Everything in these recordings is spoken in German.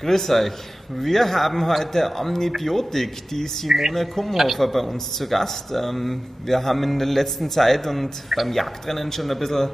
Grüß euch. Wir haben heute Omnibiotik, die Simone Kumhofer bei uns zu Gast. Ähm, wir haben in der letzten Zeit und beim Jagdrennen schon ein bisschen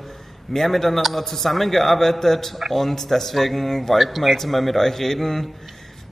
mehr miteinander zusammengearbeitet und deswegen wollten wir jetzt mal mit euch reden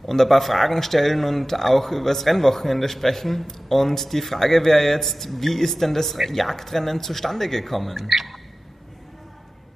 und ein paar Fragen stellen und auch über das Rennwochenende sprechen. Und die Frage wäre jetzt, wie ist denn das Jagdrennen zustande gekommen?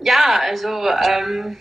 Ja, also ähm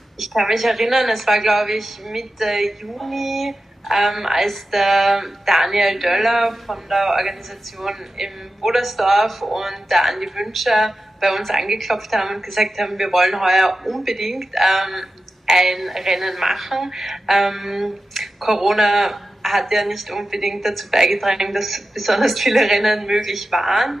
ich kann mich erinnern, es war, glaube ich, Mitte Juni, ähm, als der Daniel Döller von der Organisation im Bodersdorf und der Andi Wünscher bei uns angeklopft haben und gesagt haben, wir wollen heuer unbedingt ähm, ein Rennen machen. Ähm, Corona hat ja nicht unbedingt dazu beigetragen, dass besonders viele Rennen möglich waren.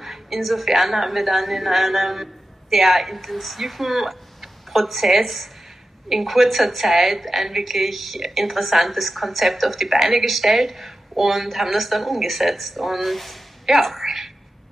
Insofern haben wir dann in einem sehr intensiven Prozess in kurzer Zeit ein wirklich interessantes Konzept auf die Beine gestellt und haben das dann umgesetzt. Und ja,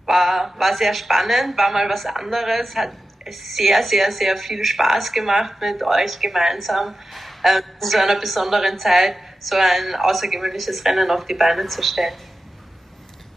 war, war sehr spannend, war mal was anderes, hat sehr, sehr, sehr viel Spaß gemacht mit euch gemeinsam äh, so einer besonderen Zeit so ein außergewöhnliches Rennen auf die Beine zu stellen.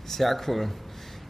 Sehr cool.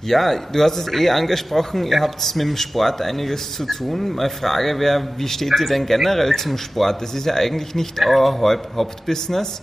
Ja, du hast es eh angesprochen, ihr habt mit dem Sport einiges zu tun. Meine Frage wäre, wie steht ihr denn generell zum Sport? Das ist ja eigentlich nicht euer Hauptbusiness.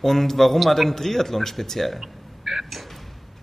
Und warum hat den Triathlon speziell?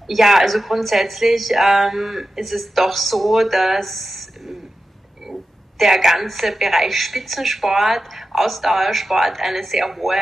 Ja, also grundsätzlich ähm, ist es doch so, dass der ganze Bereich Spitzensport, Ausdauersport eine sehr hohe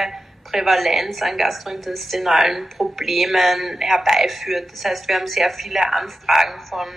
Prävalenz an gastrointestinalen Problemen herbeiführt. Das heißt, wir haben sehr viele Anfragen von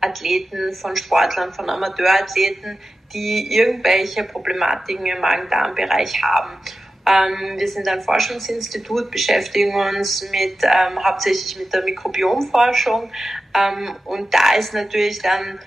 Athleten, von Sportlern, von Amateurathleten, die irgendwelche Problematiken im Magen-Darm-Bereich haben. Ähm, wir sind ein Forschungsinstitut, beschäftigen uns mit, ähm, hauptsächlich mit der Mikrobiomforschung. Ähm, und da ist natürlich dann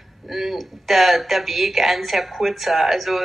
der, der Weg ein sehr kurzer. Also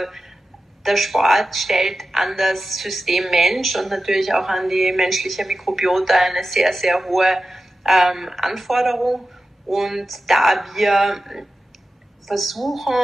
der Sport stellt an das System Mensch und natürlich auch an die menschliche Mikrobiota eine sehr, sehr hohe ähm, Anforderung. Und da wir versuchen,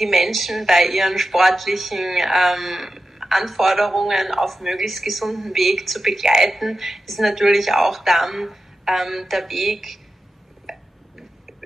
die Menschen bei ihren sportlichen ähm, Anforderungen auf möglichst gesunden Weg zu begleiten, ist natürlich auch dann ähm, der Weg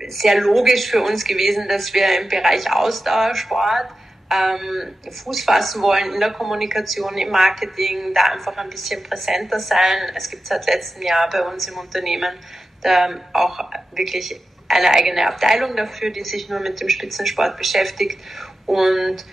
sehr logisch für uns gewesen, dass wir im Bereich Ausdauersport ähm, Fuß fassen wollen in der Kommunikation, im Marketing, da einfach ein bisschen präsenter sein. Es gibt seit letztem Jahr bei uns im Unternehmen ähm, auch wirklich eine eigene Abteilung dafür, die sich nur mit dem Spitzensport beschäftigt. Und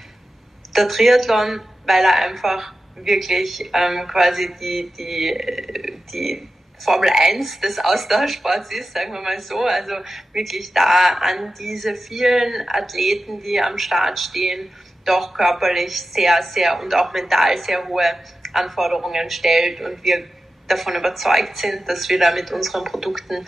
der Triathlon, weil er einfach wirklich ähm, quasi die, die, die Formel 1 des Ausdauersports ist, sagen wir mal so. Also wirklich da an diese vielen Athleten, die am Start stehen, doch körperlich sehr, sehr und auch mental sehr hohe Anforderungen stellt und wir davon überzeugt sind, dass wir da mit unseren Produkten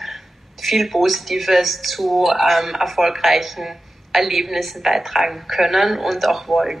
viel Positives zu ähm, erfolgreichen Erlebnissen beitragen können und auch wollen.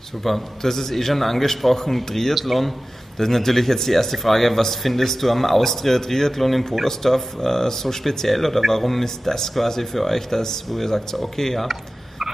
Super. Du hast es eh schon angesprochen, Triathlon. Das ist natürlich jetzt die erste Frage, was findest du am Austria Triathlon in Podersdorf äh, so speziell oder warum ist das quasi für euch das, wo ihr sagt, okay, ja,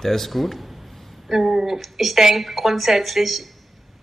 der ist gut? Mm, ich denke, grundsätzlich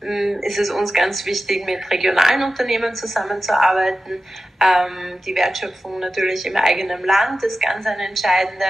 mm, ist es uns ganz wichtig, mit regionalen Unternehmen zusammenzuarbeiten. Ähm, die Wertschöpfung natürlich im eigenen Land ist ganz eine entscheidende.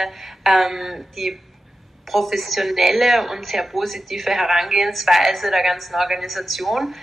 Ähm, die professionelle und sehr positive Herangehensweise der ganzen Organisation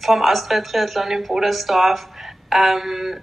vom Austria Triathlon in Bodersdorf ähm,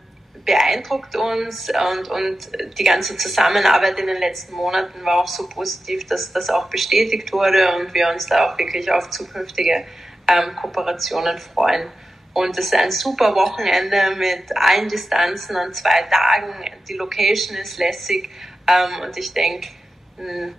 beeindruckt uns und, und die ganze Zusammenarbeit in den letzten Monaten war auch so positiv, dass das auch bestätigt wurde und wir uns da auch wirklich auf zukünftige ähm, Kooperationen freuen. Und es ist ein super Wochenende mit allen Distanzen an zwei Tagen. Die Location ist lässig ähm, und ich denke, hm,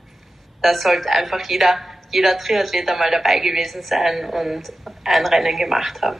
da sollte einfach jeder, jeder Triathlet einmal dabei gewesen sein und ein Rennen gemacht haben.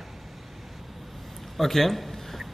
Okay.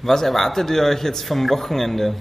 Was erwartet ihr euch jetzt vom Wochenende?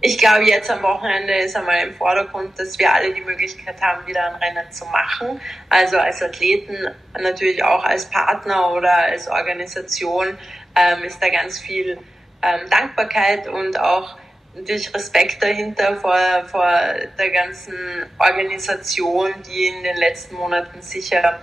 Ich glaube, jetzt am Wochenende ist einmal im Vordergrund, dass wir alle die Möglichkeit haben, wieder ein Rennen zu machen. Also als Athleten, natürlich auch als Partner oder als Organisation ähm, ist da ganz viel ähm, Dankbarkeit und auch natürlich Respekt dahinter vor, vor der ganzen Organisation, die in den letzten Monaten sicher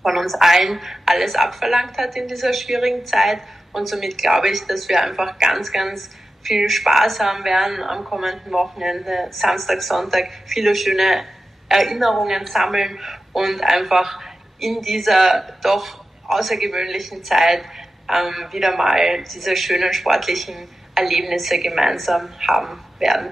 von uns allen alles abverlangt hat in dieser schwierigen Zeit. Und somit glaube ich, dass wir einfach ganz, ganz viel Spaß haben werden am kommenden Wochenende, Samstag, Sonntag, viele schöne Erinnerungen sammeln und einfach in dieser doch außergewöhnlichen Zeit ähm, wieder mal diese schönen sportlichen Erlebnisse gemeinsam haben werden.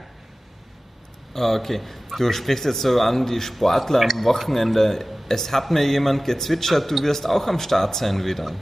Ah, okay, du sprichst jetzt so an die Sportler am Wochenende. Es hat mir jemand gezwitschert, du wirst auch am Start sein wieder.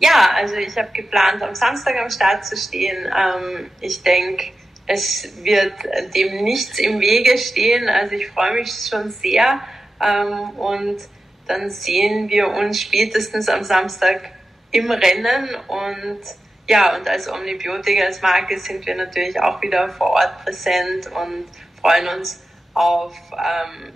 Ja, also ich habe geplant, am Samstag am Start zu stehen. Ähm, ich denke, es wird dem nichts im Wege stehen. Also ich freue mich schon sehr. Ähm, und dann sehen wir uns spätestens am Samstag im Rennen. Und ja, und als Omnibiotika, als Marke sind wir natürlich auch wieder vor Ort präsent und freuen uns auf ähm,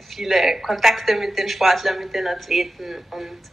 viele Kontakte mit den Sportlern, mit den Athleten und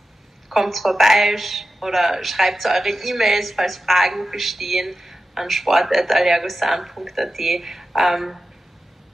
kommt vorbei oder schreibt eure E-Mails, falls Fragen bestehen an sport.allergosan.at. Ähm,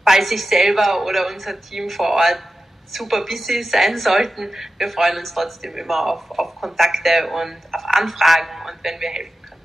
falls ich selber oder unser Team vor Ort super busy sein sollten, wir freuen uns trotzdem immer auf, auf Kontakte und auf Anfragen und wenn wir helfen können.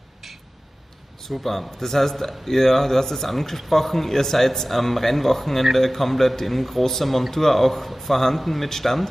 Super. Das heißt, ihr, du hast es angesprochen, ihr seid am Rennwochenende komplett in großer Montur auch vorhanden mit Stand?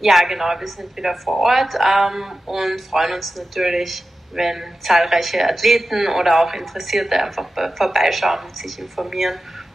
Ja, genau. Wir sind wieder vor Ort ähm, und freuen uns natürlich, wenn zahlreiche Athleten oder auch Interessierte einfach vorbeischauen und sich informieren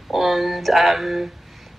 und ähm,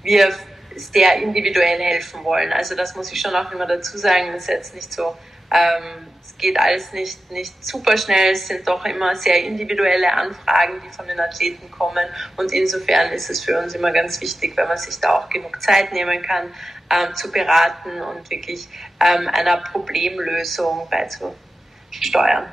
wir sehr individuell helfen wollen. Also das muss ich schon auch immer dazu sagen. Das ist jetzt nicht so, ähm, es geht alles nicht, nicht super schnell. Es sind doch immer sehr individuelle Anfragen, die von den Athleten kommen. Und insofern ist es für uns immer ganz wichtig, wenn man sich da auch genug Zeit nehmen kann, ähm, zu beraten und wirklich ähm, einer Problemlösung beizusteuern.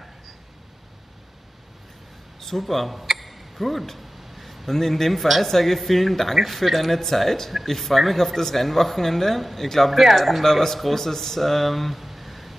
Super, gut. Dann in dem Fall sage ich vielen Dank für deine Zeit. Ich freue mich auf das Rennwochenende. Ich glaube, wir ja, werden da was Großes ähm,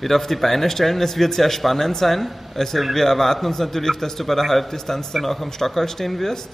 wieder auf die Beine stellen. Es wird sehr spannend sein. Also wir erwarten uns natürlich, dass du bei der Halbdistanz dann auch am Stockerl stehen wirst.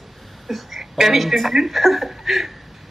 Werde mich bemühen.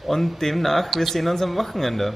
Und demnach, wir sehen uns am Wochenende.